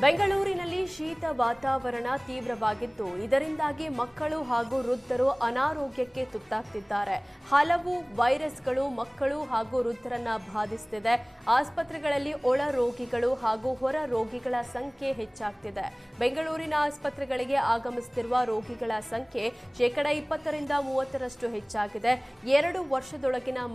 ಬೆಂಗಳೂರಿನಲ್ಲಿ ಶೀತ ವಾತಾವರಣ ತೀವ್ರವಾಗಿದ್ದು ಇದರಿಂದಾಗಿ ಮಕ್ಕಳು ಹಾಗೂ ವೃದ್ಧರು ಅನಾರೋಗ್ಯಕ್ಕೆ ತುತ್ತಾಗ್ತಿದ್ದಾರೆ. ಹಲವು ವೈರಸ್ಗಳು ಮಕ್ಕಳು ಹಾಗೂ ವೃದ್ಧರನ್ನ ಬಾಧಿಸುತ್ತಿದೆ ಆಸ್ಪತ್ರೆಗಳಲ್ಲಿ ಒಳ ರೋಗಿಗಳು ಹಾಗೂ ಹೊರ ರೋಗಿಗಳ ಸಂಖ್ಯೆ ಹೆಚ್ಚಾಗ್ತಿದೆ. ಬೆಂಗಳೂರಿನ ಆಸ್ಪತ್ರೆಗಳಿಗೆ ಆಗಮಿಸುತ್ತಿರುವ ರೋಗಿಗಳ ಸಂಖ್ಯೆ ಶೇಕಡಾ ಇಪ್ಪತ್ತರಿಂದ ಮೂವತ್ತರಷ್ಟು ಹೆಚ್ಚಾಗಿದೆ. ಎರಡು ವರ್ಷದೊಳಗಿನ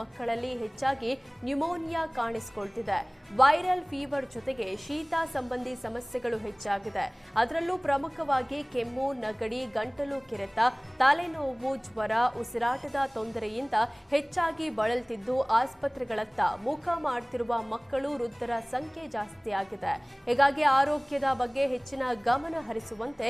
ಮಕ್ಕಳಲ್ಲಿ ಹೆಚ್ಚಾಗಿ ನ್ಯೂಮೋನಿಯಾ ಕಾಣಿಸಿಕೊಳ್ತಿದೆ. ವೈರಲ್ ಫೀವರ್ ಜೊತೆಗೆ ಶೀತ ಸಂಬಂಧಿ ಸಮಸ್ಯೆಗಳು ಹೆಚ್ಚಾಗಿದೆ. ಅದರಲ್ಲೂ ಪ್ರಮುಖವಾಗಿ ಕೆಮ್ಮು, ನಗಡಿ, ಗಂಟಲು ಕೆರೆತ, ತಲೆನೋವು, ಜ್ವರ, ಉಸಿರಾಟದ ತೊಂದರೆಯಿಂದ ಹೆಚ್ಚಾಗಿ ಬಳಲ್ತಿದ್ದು ಆಸ್ಪತ್ರೆಗಳತ್ತ ಮುಖ ಮಾಡ್ತಿರುವ ಮಕ್ಕಳು ವೃದ್ಧರ ಸಂಖ್ಯೆ ಜಾಸ್ತಿಯಾಗಿದೆ ಹೀಗಾಗಿ ಆರೋಗ್ಯದ ಬಗ್ಗೆ ಹೆಚ್ಚಿನ ಗಮನ ಹರಿಸುವಂತೆ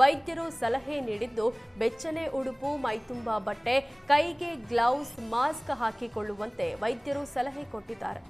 ವೈದ್ಯರು ಸಲಹೆ ನೀಡಿದ್ದು, ಬೆಚ್ಚನೆ ಉಡುಪು, ಮೈತುಂಬ ಬಟ್ಟೆ, ಕೈಗೆ ಗ್ಲೌಸ್, ಮಾಸ್ಕ್ ಹಾಕಿಕೊಳ್ಳುವಂತೆ ವೈದ್ಯರು ಸಲಹೆ ಕೊಟ್ಟಿದ್ದಾರೆ.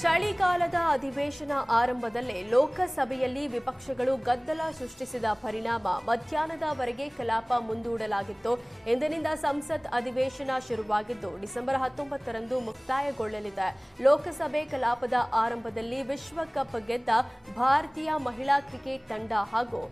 ಚಳಿಗಾಲದ ಅಧಿವೇಶನ ಆರಂಭದಲ್ಲೇ ಲೋಕಸಭೆಯಲ್ಲಿ ವಿಪಕ್ಷಗಳು ಗದ್ದಲ ಸೃಷ್ಟಿಸಿದ ಪರಿಣಾಮ ಮಧ್ಯಾಹ್ನದವರೆಗೆ ಕಲಾಪ ಮುಂದೂಡಲಾಗಿತ್ತು. ಇಂದಿನಿಂದ ಸಂಸತ್ ಅಧಿವೇಶನ ಶುರುವಾಗಿದ್ದು, ಡಿಸೆಂಬರ್ ಹತ್ತೊಂಬತ್ತರಂದು ಮುಕ್ತಾಯಗೊಳ್ಳಲಿದೆ. ಲೋಕಸಭೆ ಕಲಾಪದ ಆರಂಭದಲ್ಲಿ ವಿಶ್ವಕಪ್ ಗೆದ್ದ ಭಾರತೀಯ ಮಹಿಳಾ ಕ್ರಿಕೆಟ್ ತಂಡ ಹಾಗೂ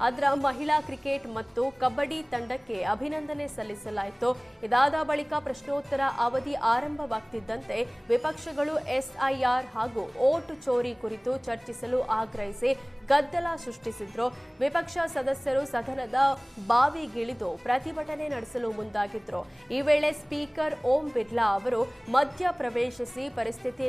ಅದರ ಮಹಿಳಾ ಕ್ರಿಕೆಟ್ ಮತ್ತು ಕಬಡ್ಡಿ ತಂಡಕ್ಕೆ ಅಭಿನಂದನೆ ಸಲ್ಲಿಸಲಾಯಿತು. ಇದಾದ ಬಳಿಕ ಪ್ರಶ್ನೋತ್ತರ ಅವಧಿ ಆರಂಭವಾಗ್ತಿದ್ದಂತೆ ವಿಪಕ್ಷಗಳು ಎಸ್ಐಆರ್ ಹಾಗೂ ಓಟು ಚೋರಿ ಕುರಿತು ಚರ್ಚಿಸಲು ಆಗ್ರಹಿಸಿ ಗದ್ದಲ ಸೃಷ್ಟಿಸಿದ್ರು. ವಿಪಕ್ಷ ಸದಸ್ಯರು ಸದನದ ಬಾವಿಗಿಳಿದು ಪ್ರತಿಭಟನೆ ನಡೆಸಲು ಮುಂದಾಗಿದ್ರು. ಈ ವೇಳೆ ಸ್ಪೀಕರ್ ಓಂ ಬಿರ್ಲಾ ಅವರು ಮಧ್ಯ ಪ್ರವೇಶಿಸಿ ಪರಿಸ್ಥಿತಿ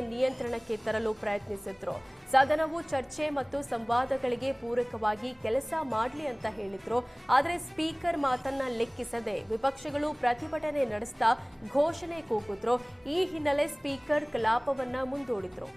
ನಿಯಂತ್ರಣಕ್ಕೆ ತರಲು ಪ್ರಯತ್ನಿಸಿದ್ರು. ಸದನವು ಚರ್ಚೆ ಮತ್ತು ಸಂವಾದಗಳಿಗೆ ಪೂರಕವಾಗಿ ಕೆಲಸ ಮಾಡಲಿ ಅಂತ ಹೇಳಿದ್ರು. ಆದರೆ ಸ್ಪೀಕರ್ ಮಾತನ್ನ ಲೆಕ್ಕಿಸದೆ ವಿಪಕ್ಷಗಳು ಪ್ರತಿಭಟನೆ ನಡೆಸ್ತಾ ಘೋಷಣೆ ಕೂಗಿದ್ರು. ಈ ಹಿನ್ನೆಲೆ ಸ್ಪೀಕರ್ ಕಲಾಪವನ್ನ ಮುಂದೂಡಿದ್ರು.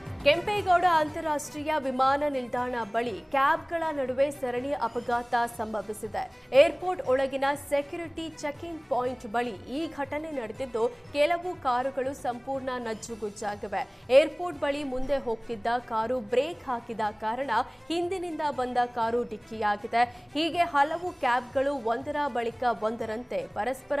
ಕೆಂಪೇಗೌಡ ಅಂತಾರಾಷ್ಟ್ರೀಯ ವಿಮಾನ ನಿಲ್ದಾಣ ಬಳಿ ಕ್ಯಾಬ್ಗಳ ನಡುವೆ ಸರಣಿ ಅಪಘಾತ ಸಂಭವಿಸಿದೆ. ಏರ್ಪೋರ್ಟ್ ಒಳಗಿನ ಸೆಕ್ಯುರಿಟಿ ಚೆಕಿಂಗ್ ಪಾಯಿಂಟ್ ಬಳಿ ಈ ಘಟನೆ ನಡೆದಿದ್ದು, ಕೆಲವು ಕಾರುಗಳು ಸಂಪೂರ್ಣ ನಜ್ಜುಗುಜ್ಜಾಗಿವೆ. ಏರ್ಪೋರ್ಟ್ ಬಳಿ ಮುಂದೆ ಹೋಗ್ತಿದ್ದ ಕಾರು ಬ್ರೇಕ್ ಹಾಕಿದ ಕಾರಣ ಹಿಂದಿನಿಂದ ಬಂದ ಕಾರು ಡಿಕ್ಕಿಯಾಗಿದೆ. ಹೀಗೆ ಹಲವು ಕ್ಯಾಬ್ಗಳು ಒಂದರ ಬಳಿಕ ಒಂದರಂತೆ ಪರಸ್ಪರ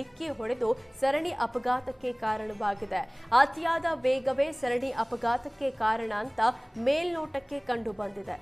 ಡಿಕ್ಕಿ ಹೊಡೆದು ಸರಣಿ ಅಪಘಾತಕ್ಕೆ ಕಾರಣವಾಗಿದೆ. ಅತಿಯಾದ ವೇಗವೇ ಸರಣಿ ಅಪಘಾತಕ್ಕೆ ಕಾರಣ ಅಂತ ಮೇಲ್ನೋಟಕ್ಕೆ ಕಂಡು ಬಂದಿದೆ.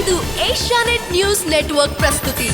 ಇದು ಏಷ್ಯಾನೆಟ್ ನ್ಯೂಸ್ ನೆಟ್ವರ್ಕ್ ಪ್ರಸ್ತುತಿ.